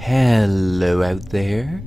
Hello out there.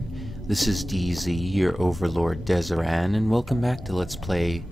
This is DZ, your overlord Dzaran, and welcome back to Let's Play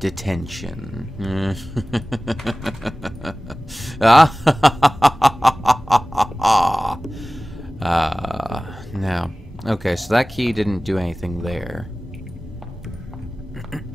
Detention. ah, uh, now, okay, so that key didn't do anything there.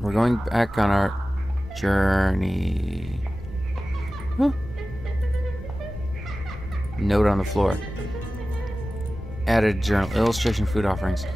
We're going back on our journey. Huh. Note on the floor. Added journal. Illustration food offerings.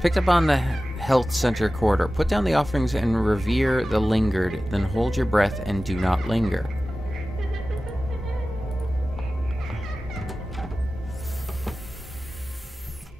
Picked up on the health center corridor. Put down the offerings and revere the lingered. Then hold your breath and do not linger.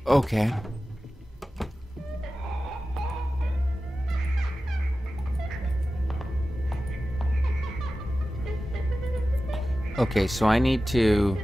Okay. Okay, so I need to...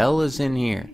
hell is in here?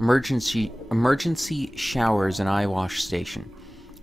Emergency emergency showers and eye wash station.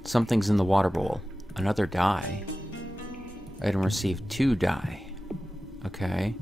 Something's in the water bowl. Another dye. Item received two dye. Okay.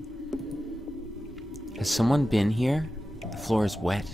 Has someone been here? The floor is wet.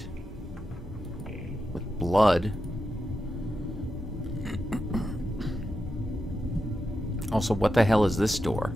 With blood. also, what the hell is this door?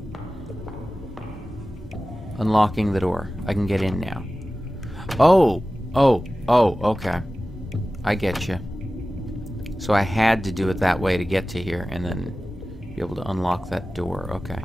Unlocking the door. I can get in now. Oh! Oh! Oh, okay. I get you. So I had to do it that way to get to here, and then be able to unlock that door. Okay.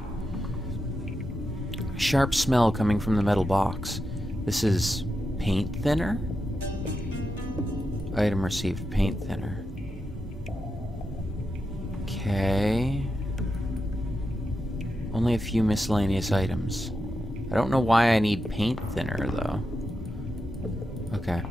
Sharp smell coming from the metal box. This is paint thinner? Item received paint thinner. Okay. Only a few miscellaneous items. I don't know why I need paint thinner, though. Okay.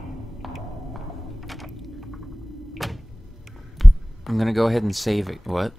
I'm gonna go ahead and save it. What?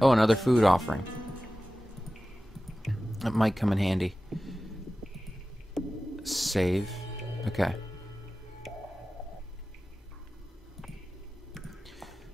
Oh, another food offering. That might come in handy. Save. Okay.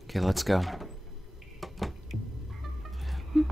Okay, let's go. We're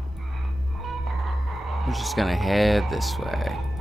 just gonna head this way.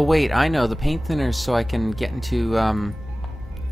Oh wait, I know, the paint thinners so I can get into, um,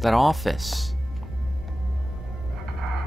that office.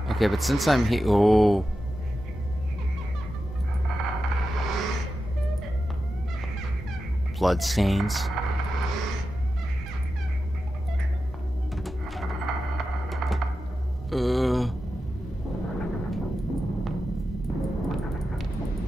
Okay, but since I'm here- oh... blood stains. Uh.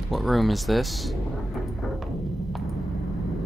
What room is this?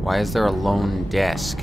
Why is there a lone desk?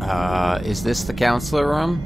Uh, is this the counselor room?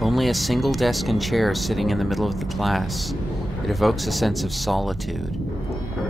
Only a single desk and chair sitting in the middle of the class. It evokes a sense of solitude.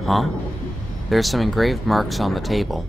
Huh? There are some engraved marks on the table.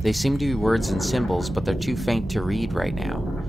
They seem to be words and symbols, but they're too faint to read right now.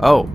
Oh!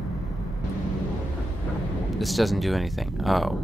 This doesn't do anything. Oh.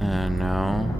Uh, no.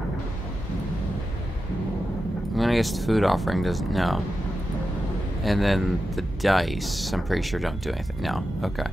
I'm gonna guess the food offering doesn't... No. And then the dice, I'm pretty sure don't do anything. No, okay.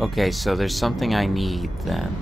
Okay, so there's something I need then.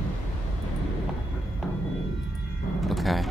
Okay.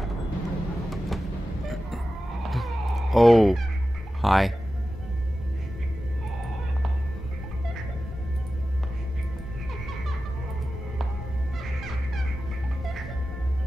Oh, hi.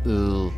Ugh.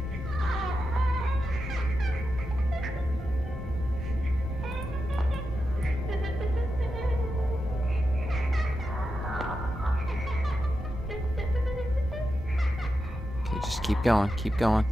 Okay, just keep going, keep going.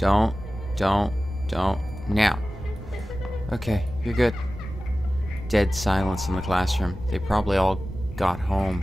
Don't, don't, don't. Now. Okay, you're good. Dead silence in the classroom. They probably all got home.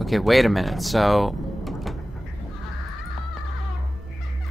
Okay, wait a minute. So...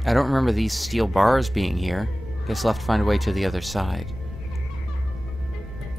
I don't remember these steel bars being here. Guess I'll have to find a way to the other side.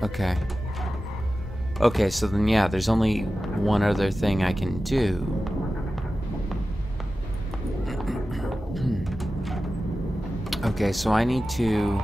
Okay. Okay, so then yeah, there's only one other thing I can do. Okay, so I need to...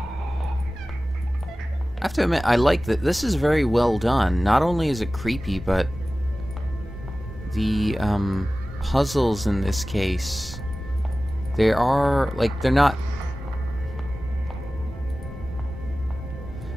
I have to admit, I like that. This is very well done. Not only is it creepy, but the um, puzzles in this case, they are, like, they're not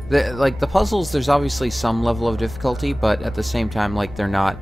The, like, the puzzles, there's obviously some level of difficulty, but at the same time, like, they're not,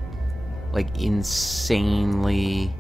like, insanely...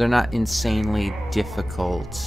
They're not insanely difficult.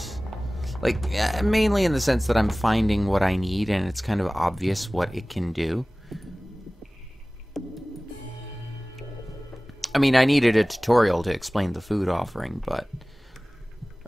Like, mainly in the sense that I'm finding what I need, and it's kind of obvious what it can do. I mean, I needed a tutorial to explain the food offering, but...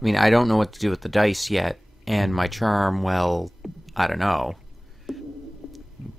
I mean, I don't know what to do with the dice yet, and my charm, well, I don't know.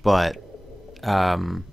But, um,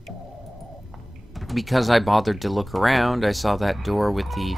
because I bothered to look around, I saw that door with the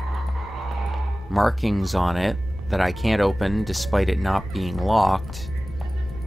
markings on it that I can't open despite it not being locked.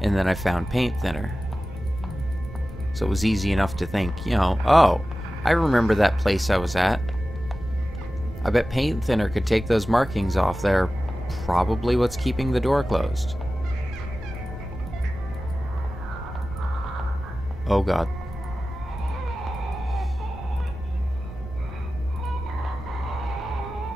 And then I found paint thinner. So it was easy enough to think, you know, oh, I remember that place I was at. I bet paint thinner could take those markings off there probably what's keeping the door closed. Oh god.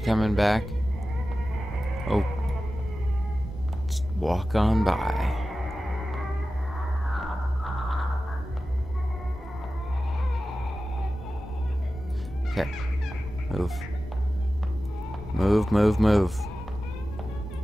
Coming back? Oh. Let's walk on by. Okay. Move. Move, move, move.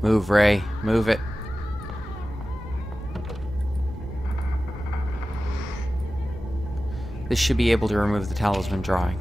Move, Ray. Move it. This should be able to remove the talisman drawing.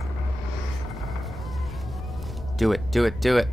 Do it, do it, do it.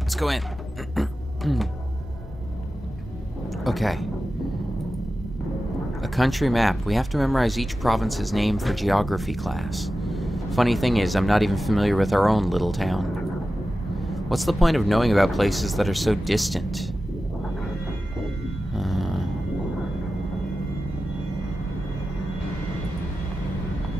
Let's go in. okay. A country map. We have to memorize each province's name for geography class. Funny thing is, I'm not even familiar with our own little town. What's the point of knowing about places that are so distant?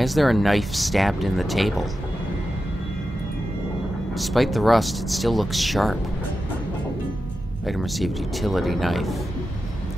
Why is there a knife stabbed in the table? Despite the rust, it still looks sharp. Item received utility knife.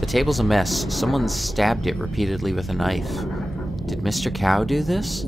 The table's a mess. Someone stabbed it repeatedly with a knife. Did Mr. Cow do this?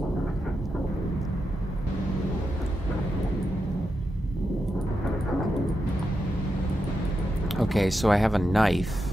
Okay, so I have a knife.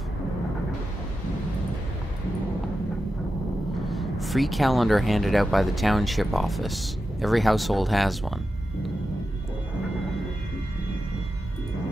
Free calendar handed out by the township office. Every household has one.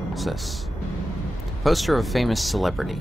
What's this? Poster of a famous celebrity.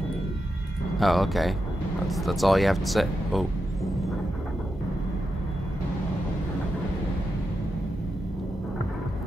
Oh, okay. That's, that's all you have to say. Oh.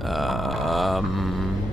Um.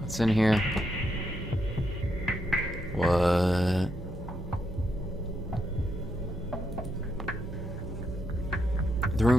What's in here? What?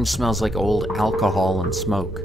Room smells like old alcohol and smoke.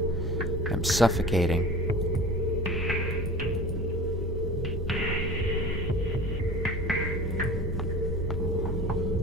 I'm suffocating.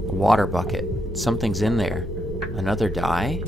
A water bucket. Something's in there. Another die?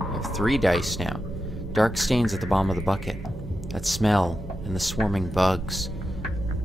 I have three dice now. Dark stains at the bottom of the bucket. That smell and the swarming bugs.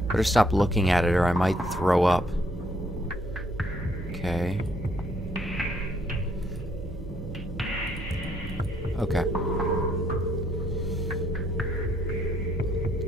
Better stop looking at it or I might throw up. Okay. Okay.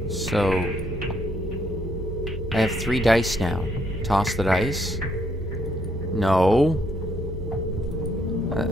So... I have three dice now. Toss the dice. No. Uh,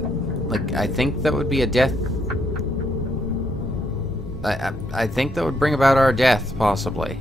Like, I think that would be a death... I, I, I think that would bring about our death, possibly.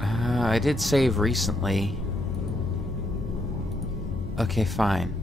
Uh, I did save recently. Okay, fine.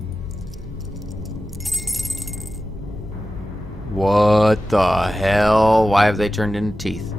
What the hell? Why have they turned into teeth?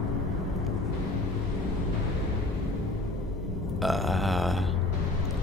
Uh...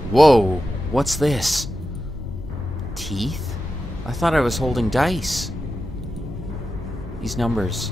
Whoa! What's this? Teeth? I thought I was holding dice. These numbers.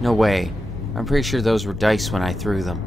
No way. I'm pretty sure those were dice when I threw them.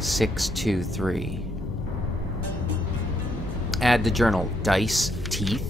Six, two, three. Add the journal. Dice. Teeth.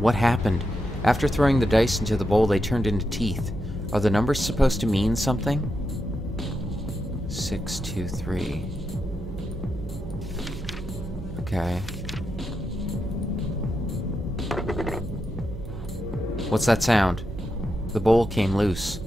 What happened? After throwing the dice into the bowl, they turned into teeth. Are the numbers supposed to mean something? Six, two, three. Okay. What's that sound? The bowl came loose.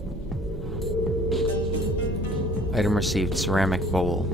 Item received, ceramic bowl.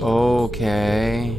Okay.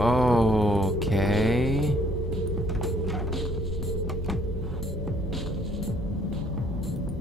Okay.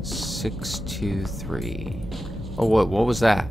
Six, two, three. Oh, what? What was that?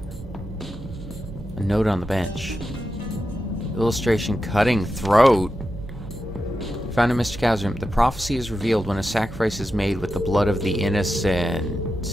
A note on the bench. Illustration cutting throat. Found in Mr. Cow's room. The prophecy is revealed when a sacrifice is made with the blood of the innocent.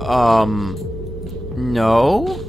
Um, no?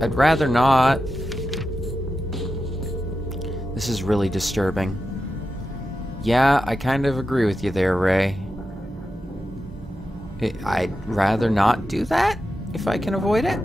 I'd rather not. This is really disturbing. Yeah, I kind of agree with you there, Ray. I'd rather not do that if I can avoid it.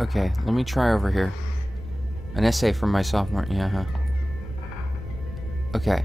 Okay, let me try over here. An essay from my sophomore... Yeah, huh. Okay.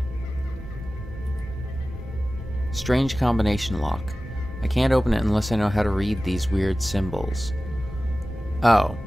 Strange combination lock. I can't open it unless I know how to read these weird symbols. Oh.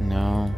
No.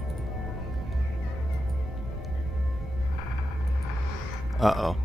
Uh-oh.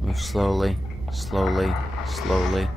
Move slowly, slowly, slowly,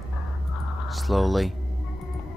slowly,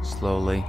slowly.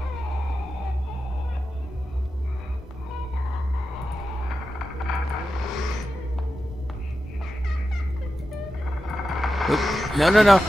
Oop. No, no, no.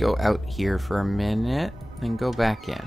Go out here for a minute, and go back in.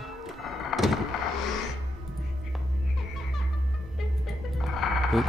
Oop.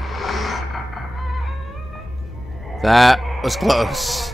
That was close.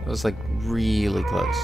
It was like really close.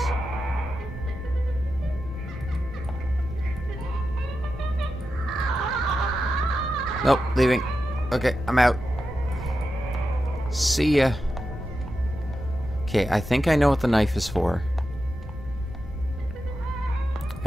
Nope, leaving. Okay, I'm out. See ya. Okay, I think I know what the knife is for.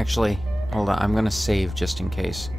Actually, hold on. I'm gonna save just in case.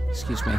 Excuse me.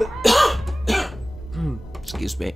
Excuse me.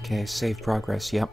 Okay, save progress, yep.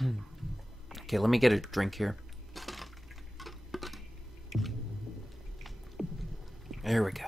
okay, let me get a drink here. There we go.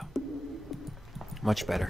Much better.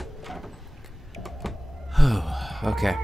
Oh, okay.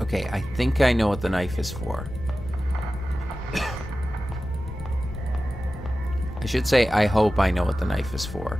okay, I think I know what the knife is for. I should say, I hope I know what the knife is for.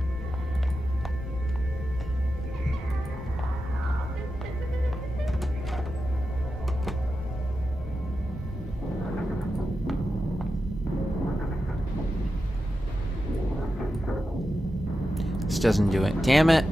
This doesn't do it. Damn it!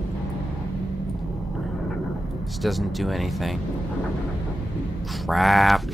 This doesn't do anything. Crap.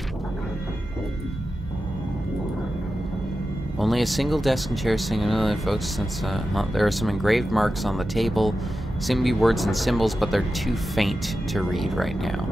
Only a single desk and chair singularly folks since uh, there are some engraved marks on the table. Seem to be words and symbols, but they're too faint to read right now.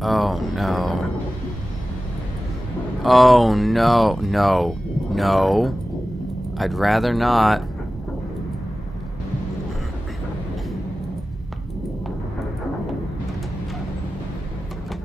Oh no. Oh no, no, no. I'd rather not.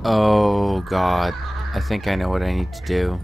Oh god. I think I know what I need to do.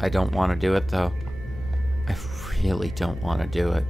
I don't want to do it, though. I really don't want to do it.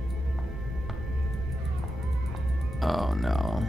Oh, no.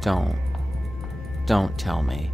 Don't. Don't tell me.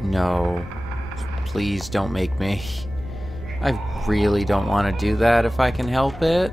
No. Please don't make me. I really don't want to do that if I can help it.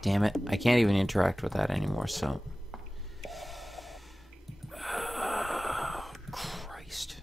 Damn it. I can't even interact with that anymore, so... Christ.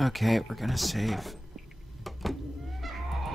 Okay, we're gonna save.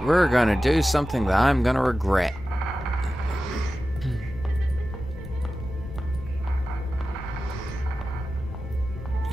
We're gonna do something that I'm gonna regret.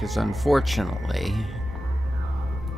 Because unfortunately,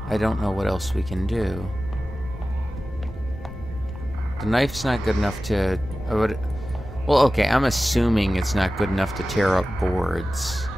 I don't know what else we can do. The knife's not good enough to... I would, well, okay, I'm assuming it's not good enough to tear up boards.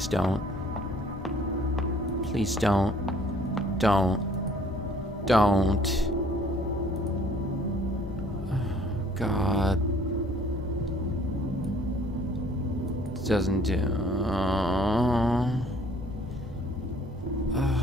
Please don't. Please don't. Don't. Don't. Oh, God. It doesn't do...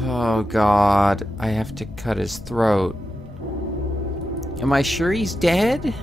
Oh, God. I have to cut his throat. Am I sure he's dead?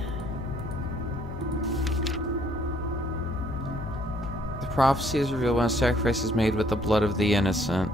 Prophecy is revealed when a sacrifice is made with the blood of the innocent.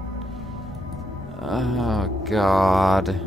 Oh, God.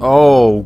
Oh,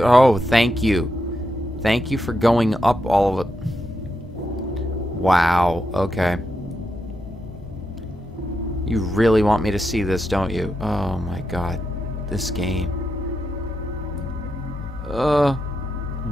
oh, thank you. Thank you for going up all of it. Wow, okay. You really want me to see this, don't you? Oh my god. This game. Uh,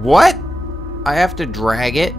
what? I have to drag it?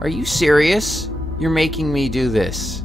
Are you serious? You're making me do this.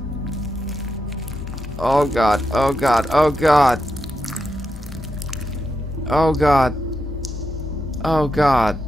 Oh god, oh god, oh god. Oh god. Oh god.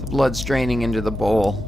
The blood's draining into the bowl.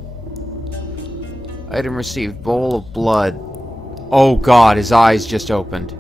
Item received, bowl of blood. Oh god, his eyes just opened.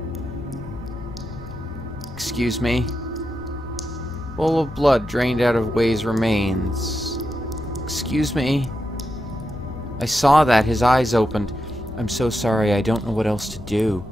Excuse me? Bowl of blood drained out of Wei's remains. Excuse me? I saw that. His eyes opened. I'm so sorry. I don't know what else to do.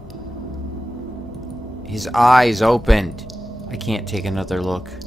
His eyes opened. I can't take another look.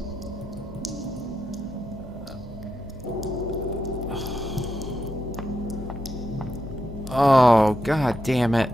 Oh, god damn it.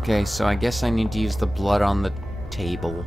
Okay, so I guess I need to use the blood on the table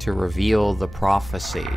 to reveal the prophecy.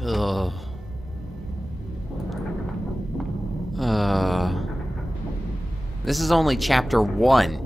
Ugh. Uh. This is only chapter one.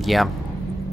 Yeah.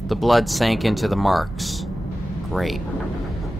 The blood sank into the marks. Great.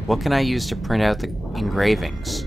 What can I use to print out the engravings?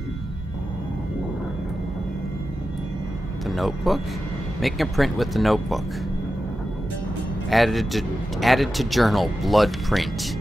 Notebook? Making a print with the notebook. Added to, added to journal, blood print.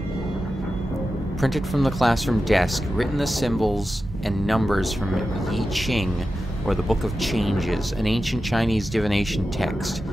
Printed from the classroom desk, written the symbols and numbers from I Ching, or the Book of Changes, an ancient Chinese divination text,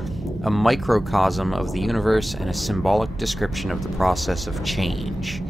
a microcosm of the universe and a symbolic description of the process of change.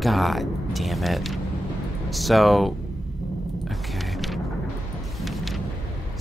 God damn it. So,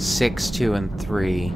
6, 2, and 3.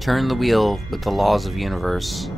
Turn the wheel with the laws of universe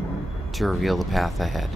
to reveal the path ahead.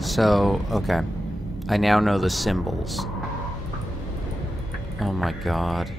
So, okay. I now know the symbols. Oh my god.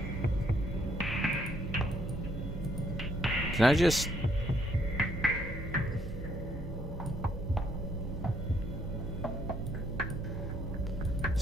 Can I just...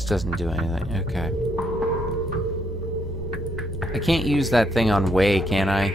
doesn't do anything. Okay. I can't use that thing on Wei, can I?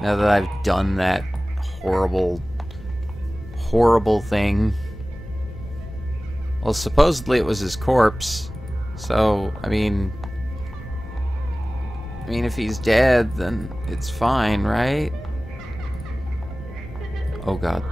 Now that I've done that horrible, horrible thing. Well, supposedly it was his corpse. So, I mean... I mean, if he's dead, then it's fine, right? Oh, God.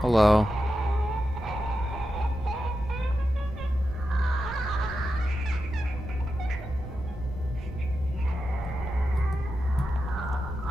Hello.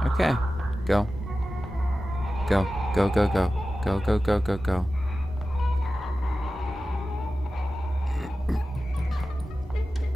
Okay. Go. Go, go, go, go. Go, go, go, go, go.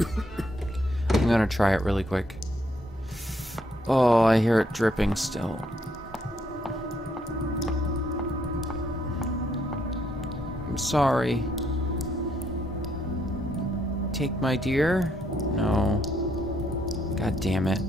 I'm gonna try it really quick. Oh, I hear it dripping still. Sorry. Take my dear? No. God damn it.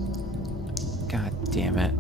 God damn it.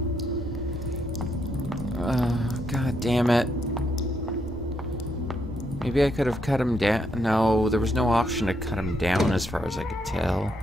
Uh, God damn it. Maybe I could have cut him down. No, there was no option to cut him down as far as I could tell.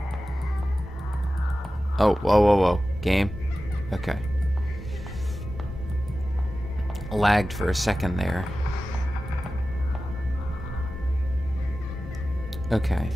Oh, whoa, whoa, whoa. Game? Okay. Lagged for a second there. Okay.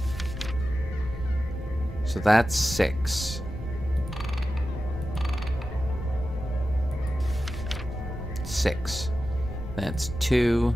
So that's six. Six. That's two.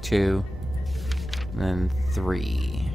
Two. And then three.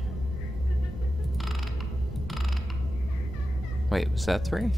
Wait, was that three?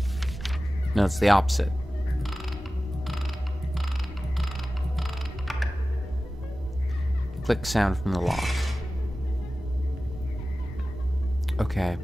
No, it's the opposite. Click sound from the lock. Okay.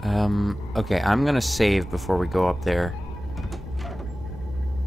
Um, okay, I'm gonna save before we go up there.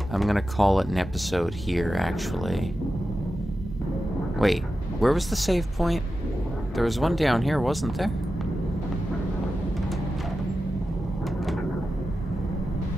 I'm gonna call it an episode here, actually. Wait, where was the save point? There was one down here, wasn't there?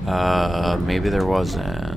Uh, maybe there wasn't.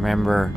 Remember.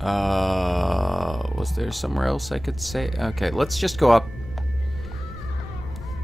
Uh, was there somewhere else I could say? Okay, let's just go up.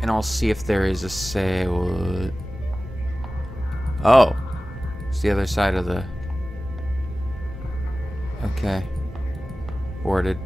And I'll see if there is a say. Oh. It's the other side of the... Okay. Boarded.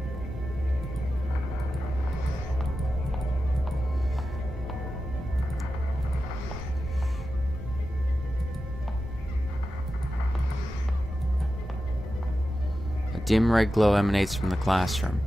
Dim red glow emanates from the classroom.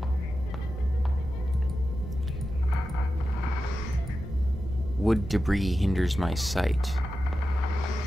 Wood debris hinders my sight.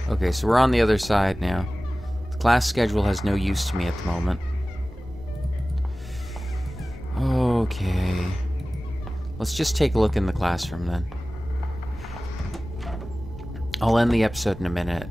Okay, so we're on the other side now. The class schedule has no use to me at the moment. Okay. Let's just take a look in the classroom then. I'll end the episode in a minute.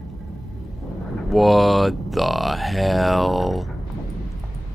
What the hell?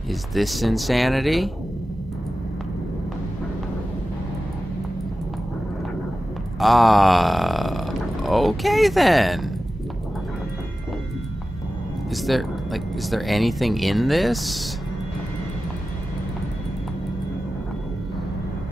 Is this insanity? Ah, uh, okay then. Is there... Like, is there anything in this?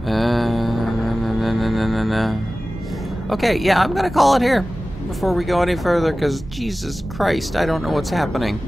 Uh, no, no, no, no, no, no. Okay, yeah, I'm gonna call it here before we go any further, because Jesus Christ, I don't know what's happening.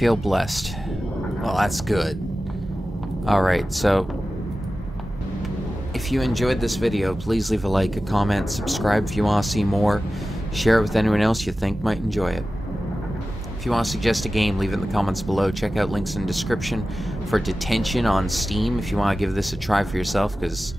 Feel blessed. Well, that's good. Alright, so... If you enjoyed this video, please leave a like, a comment, subscribe if you want to see more, share it with anyone else you think might enjoy it. If you want to suggest a game, leave it in the comments below. Check out links in the description for Detention on Steam if you want to give this a try for yourself, because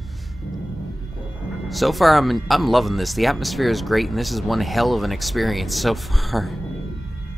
so far I'm I'm loving this. The atmosphere is great, and this is one hell of an experience so far.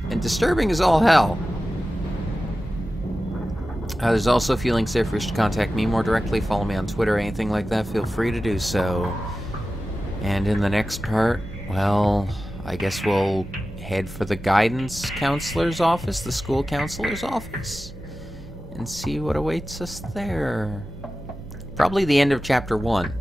And disturbing is all hell. Uh, there's also feeling safe for you to contact me more directly, follow me on Twitter, anything like that, feel free to do so. And in the next part, well, I guess we'll head for the guidance counselor's office, the school counselor's office, and see what awaits us there. Probably the end of chapter 1.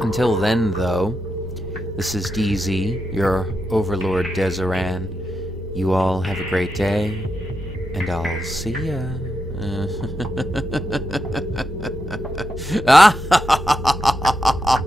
Until then, though, this is DZ, your overlord Dzaran. You all have a great day and I'll see ya. Ah!